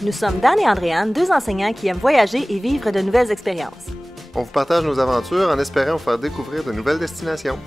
Nous sommes Dan et Andréane, deux enseignants qui aiment voyager et vivre de nouvelles expériences. On vous partage nos aventures en espérant vous faire découvrir de nouvelles destinations.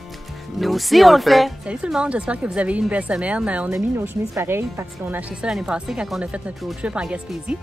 Nous aussi, on le fait. Salut tout le monde, j'espère que vous avez eu une belle semaine. Euh, On a mis nos chemises pareilles parce qu'on a acheté ça l'année passée quand on a fait notre road trip en Gaspésie.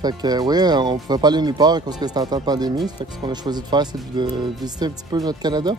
Fait que, oui, on pouvait pas aller nulle part cause que c'était en temps de pandémie. Fait que ce qu'on a choisi de faire, c'est de visiter un petit peu notre Canada.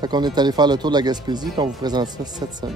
Fait qu'on est allé faire le tour de la Gaspésie, puis on vous présente ça cette semaine.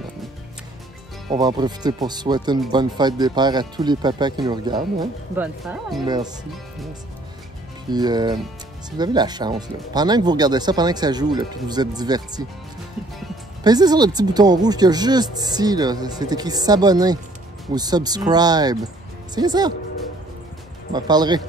On va en profiter pour souhaiter une bonne fête des pères à tous les papas qui nous regardent. hein. Bonne fête! Merci, merci. Puis, euh, si vous avez la chance, là, pendant que vous regardez ça, pendant que ça joue, là, puis que vous êtes divertis, pèsez sur le petit bouton rouge qu'il y a juste ici. là. C'est écrit s'abonner ou subscribe. C'est ça. On en parlerai.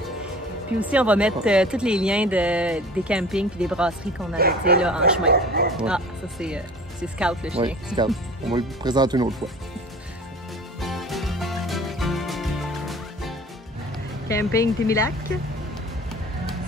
Puis aussi, on va mettre euh, tous les liens de, des campings et des brasseries qu'on a été là en chemin. Ah, ça c'est euh, c'est Scout le chien. Oui, Scout. On va le présenter une autre fois. Camping Timilac.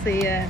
C'est euh,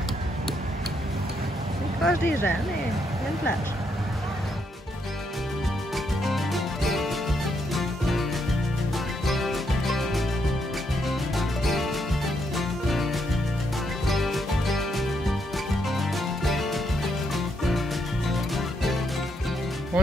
c'est proche des gens, mais il y a une plage.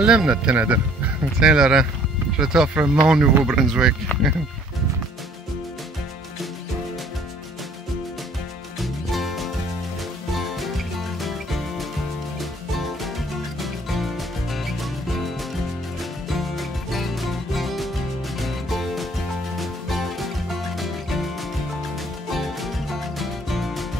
On l'aime notre Canada. Tiens Laurent, je t'offre mon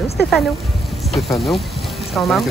Allô Stéphano, Stéphano. est-ce qu'on mange?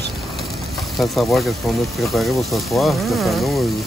Sans savoir qu'est-ce qu'on a préparé pour ce soir, Stéphano, il,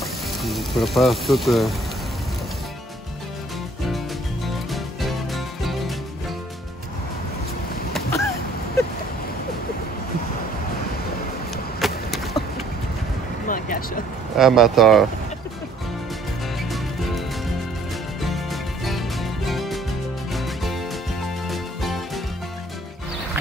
il vous prépare tout. euh. Amateur.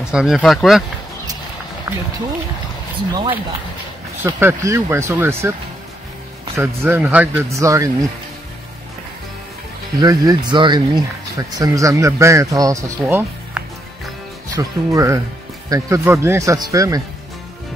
On s'en vient faire quoi? Le tour du Mont Albert. Sur papier ou bien sur le site, ça disait une hike de 10h30. Puis là, il est 10h30. Fait que ça nous amenait bien tard ce soir. Surtout euh, quand tout va bien, ça se fait, mais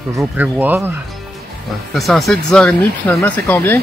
faut toujours prévoir. Ouais. C'était censé être 10h30, puis finalement, c'est combien?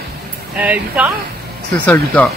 Euh, 8 heures? 6 à 8 heures.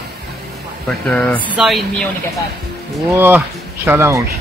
Fait que, euh, 6h30, on est capable. wow, challenge.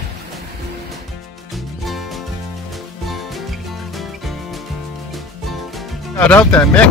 Shout out à Mec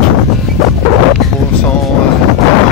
pour son euh,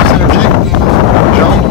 Synergy jaune.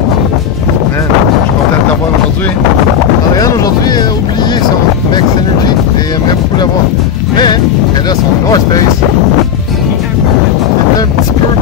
Man, je suis content de t'avoir aujourd'hui. Ariane aujourd'hui a oublié son Mec Synergy et aimerait beaucoup l'avoir. Mais elle a son North Face est un petit peu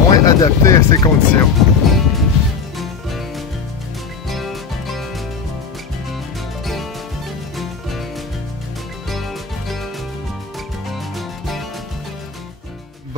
moins adapté à ses conditions.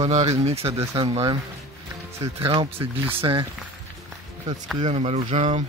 Bonne heure et demie que ça descend de même. C'est trempe, c'est glissant. Fatigué, on a mal aux jambes.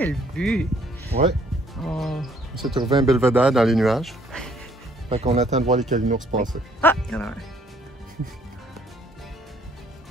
Belle vue. Ouais, Oh. on s'est trouvé un belvédère dans les nuages. Fait qu'on attend de voir les calinours passer. Ah, il y en a un.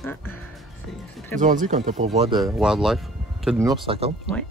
Ah, c'est c'est très Ils beau. ont dit qu'on était pour voir de wildlife. Calinours, ça compte? Ouais.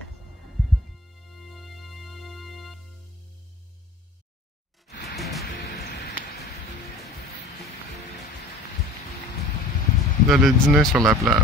Là, le dîner sur la plage.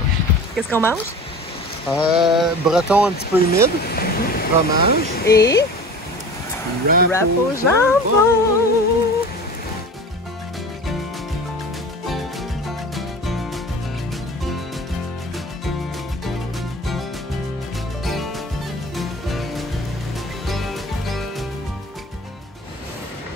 Qu'est-ce qu'on mange? Euh, breton un petit peu humide, fromage, Et wrap wrap au au jambon.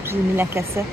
J'ai mis la cassette,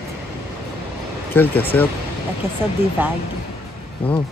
Quelle cassette? la cassette des vagues. Oh.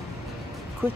Écoute.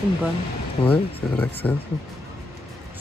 C'est une bonne. Ouais, c'est relaxant, ça.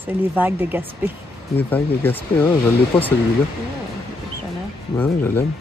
C'est les vagues de Gaspé. Les vagues de Gaspé, ah, je l'ai pas celui-là. Oh, impressionnant. Ouais, je l'aime.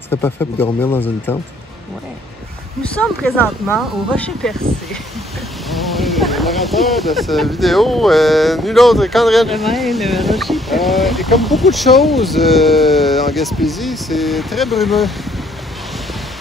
Ce serait pas fait pour dormir dans une tente. Ouais. Nous sommes présentement au Rocher Percé. Le narrateur de cette vidéo, euh, nul autre qu'André. Ouais, le Rocher Euh, et comme beaucoup de choses euh, en Gaspésie, c'est très brumeux.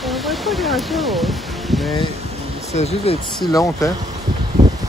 On voit pas grand-chose. Mais il s'agit d'être ici longtemps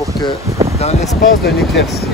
pour que, dans l'espace d'un éclairci,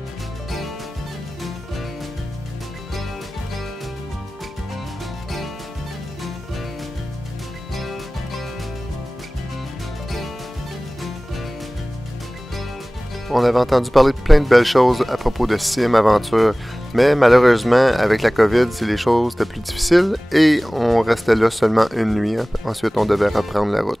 On avait entendu parler de plein de belles choses à propos de Sim Aventure, mais malheureusement, avec la COVID, c'est les choses étaient plus difficiles et on restait là seulement une nuit. Ensuite, on devait reprendre la route.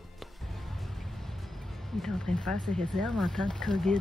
Il est en train de faire ses réserves en temps de COVID.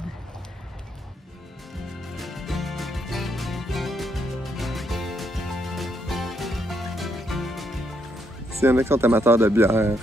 S'il y en a qui sont amateurs de bière, euh,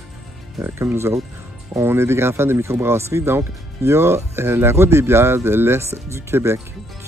comme nous autres, on est des grands fans de microbrasserie. Donc, il y a euh, la route des bières de l'Est du Québec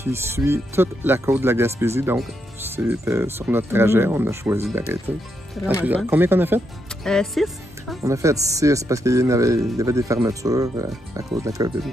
qui suit toute la côte de la Gaspésie. Donc, c'était sur notre trajet, on a choisi d'arrêter. C'est. Combien qu'on a fait? Euh, 6, On a fait 6 parce qu'il y, y avait des fermetures euh, à cause de la COVID.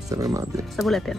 C'était vraiment bien. ça vaut la peine.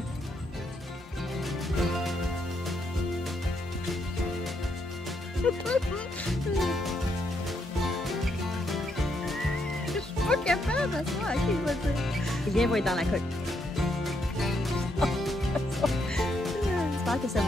Ça. Ok, je vais dire. Vont être dans la coque. J'espère que ça va.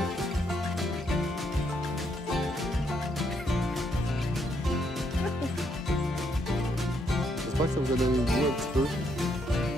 J'espère que ça vous a donné le goût un petit peu.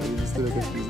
Allez visiter la Gaspésie.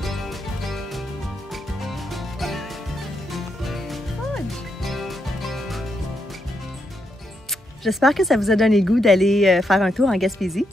J'espère que ça vous a donné le goût d'aller euh, faire un tour en Gaspésie.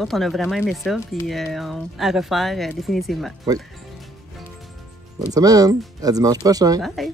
Nous autres, on a vraiment aimé ça, puis euh, on- à refaire euh, définitivement. Bonne semaine! À dimanche prochain! Bye!